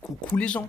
Coucou les gens.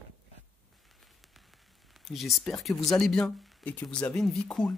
J'espère que vous allez bien et que vous avez une vie cool.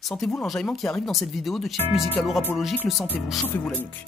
Sentez-vous l'enjaillement qui arrive dans cette vidéo de type musicalo-rapologique Le sentez-vous Chauffez-vous la nuque.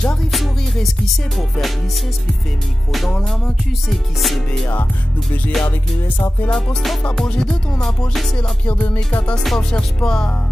J'arrive sourire esquissé pour faire glisser spliff et micro dans la main, tu sais qui c'est BA. Double G avec le S après l'apostrophe, l'apogée de ton apogée, c'est la pire de mes catastrophes, cherche pas.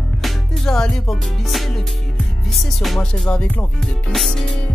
Déjà à l'époque du lycée, le cul vissé sur ma chaise avec l'envie de pisser.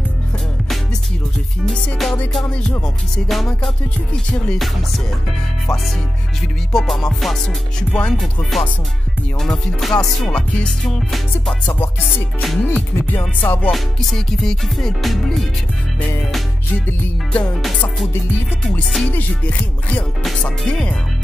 Des stylos, j'ai fini ces car des carnets, je remplis ces gamins captes-tu qui tirent les ficelles. Facile, je vis du hip-hop à ma façon, je suis pas une contrefaçon, ni en infiltration. La question, c'est pas de savoir qui c'est que tu niques, mais bien de savoir qui c'est qui fait kiffer le public. Mais j'ai des lignes dingues, pour ça faut délivrer tous les styles et j'ai des rimes rien que pour ça, damn.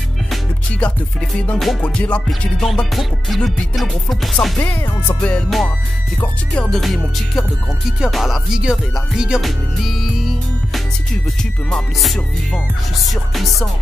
Le petit gars te fait l'effet d'un gros code, j'ai la pêche, les dents d'un croco, puis le beat et le gros flow pour sa berne. S'appelle moi, décortiqueur de rimes, mon petit cœur de grand kicker à la vigueur et la rigueur de mes lignes. Si tu veux, tu peux m'appeler survivant, je suis surpuissant.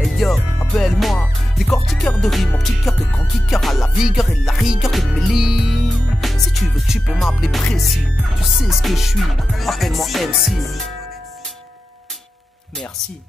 Hey yo, appelle-moi, décortiqueur de rimes, mon petit cœur de grand kicker à la vigueur et la rigueur de mes lignes. Si tu veux, tu peux m'appeler précis, tu sais ce que je suis, appelle-moi MC. Merci.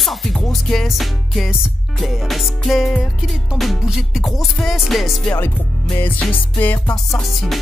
Ça fait grosse caisse, caisse claire. Est-ce clair qu'il est temps de bouger tes grosses fesses? Laisse faire les promesses, j'espère t'assassiner.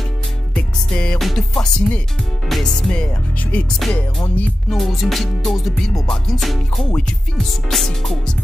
Dexter ou te fasciner. Mesmer, je suis expert en hypnose. Une petite dose de Bilbo Baggins au micro et tu finis sous psychose.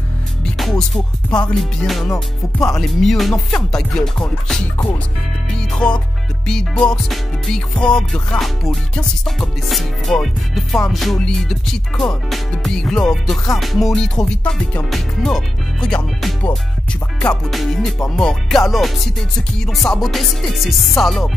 Faut parler bien, non, faut parler mieux. Non, ferme ta gueule quand le petit cause. De beat rock, de beatbox, de big frog, de rap polique, insistant comme des civrognes. De femmes jolies, de petites connes, de big love, de rap money, trop vite avec un big knob. Regarde mon hip hop, tu vas capoter, il n'est pas mort, galope. Si de ceux qui l'ont saboté, si de ces salopes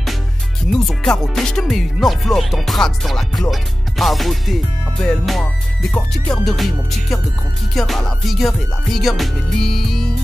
qui nous ont carotté, je te mets une enveloppe d'anthrax dans la clotte. À voter, appelle-moi décortiqueur de rimes, mon petit cœur de grand kicker à la vigueur et la rigueur de mes lignes.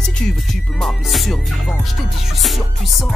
Si tu veux, tu peux m'appeler survivant, je t'ai dit, je suis surpuissant.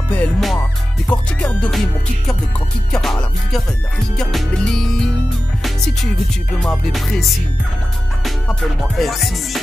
Appelle-moi décortiqueur de rimes, mon petit cœur de grand kicker à la vigueur et la rigueur de mes lignes. Si tu veux, tu peux m'appeler précis. Appelle-moi MC.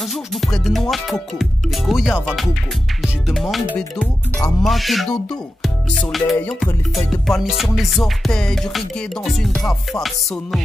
Un jour, je boufferai des noix de coco, des goyaves à gogo, jus de mangue, bédo, hamac et dodo. Le soleil entre les feuilles de palmier sur mes orteils, du reggae dans une rafale sono.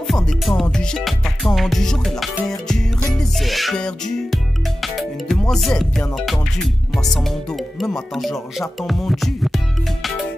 Enfant détendu, j'ai tant attendu, j'aurai la verdure et les airs perdus. Une demoiselle, bien entendu, sans mon dos, me m'attend genre j'attends mon dû.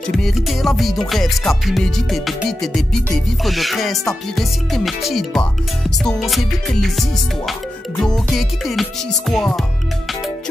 J'ai mérité la vie dont rêve, scapi, méditer, débiter, débiter, vivre le reste, tapis, réciter mes petites bas. Stos, éviter les histoires, glauquer, quitter les petits squats.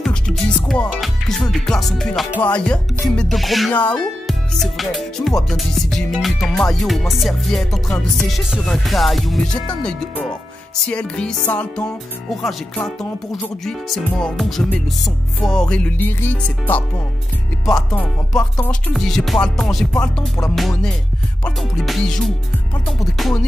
Que je te dise quoi. Que je veux des glaçons puis la paille, fumer de gros miaou. C'est vrai, je me vois bien d'ici 10 minutes en maillot, ma serviette en train de sécher sur un caillou, mais jette un œil dehors. Ciel gris, sale temps, orage éclatant. Pour aujourd'hui, c'est mort, donc je mets le son fort et le lyrique c'est tapant. Et pas tant, en partant, je te le dis, j'ai pas le temps, j'ai pas le temps pour la monnaie, pas le temps pour les bijoux,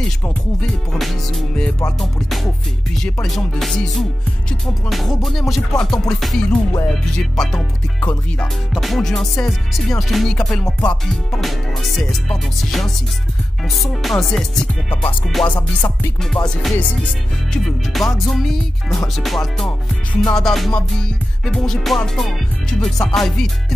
je peux en trouver pour un bisou, mais pas le temps pour les trophées, puis j'ai pas les jambes de zizou. Tu te prends pour un gros bonnet, moi j'ai pas le temps pour les filous, ouais, puis j'ai pas le temps pour tes conneries là. T'as pondu un 16, c'est bien, je te nique, appelle-moi papy, pardon pour l'inceste, pardon si j'insiste. Mon son, un zeste, citron, tabasco, wasabi, ça pique, mais vas-y, résiste. Tu veux du baxomique Non, j'ai pas le temps. Je fous nada de ma vie, mais bon, j'ai pas le temps. Tu veux que ça aille vite, t'es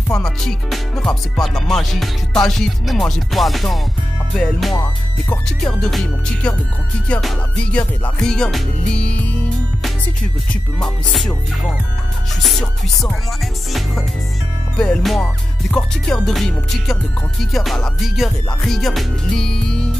fanatique. Le rap, c'est pas de la magie. Tu t'agites, mais moi, j'ai pas le temps. Appelle-moi décortiqueur de rimes, mon petit cœur de grand kicker à la vigueur et la rigueur de mes lignes. Si tu veux, tu peux m'appeler survivant. Je suis surpuissant. Appelle-moi décortiqueur de rimes, mon petit cœur de grand kicker à la vigueur et la rigueur de mes lignes.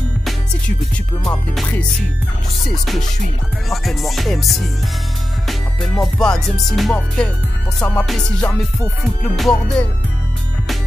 Si tu veux, tu peux m'appeler précis. Tu sais ce que je suis. Appelle-moi MC. Appelle-moi Bags, MC mortel. Pense à m'appeler si jamais faut foutre le bordel.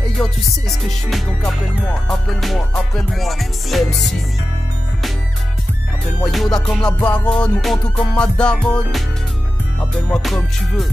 Hey yo, tu sais ce que je suis, donc appelle-moi, appelle-moi, appelle-moi MC. Appelle-moi Yoda comme la baronne ou Anto comme ma daronne. Appelle-moi comme tu veux.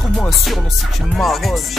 Trouve-moi un surnom si tu m'arroses.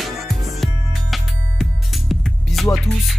Bisous à tous.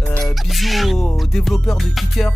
Euh, bisous aux développeurs de Kicker.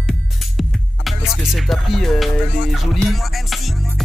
Parce que cette appli, euh, elle est jolie.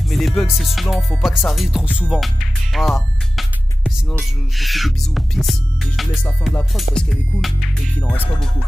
Mais les bugs, c'est saoulant. Faut pas que ça arrive trop souvent. Sinon, je vous fais des bisous. Peace. Et je vous laisse la fin de la prod parce qu'elle est cool et qu'il en reste pas beaucoup.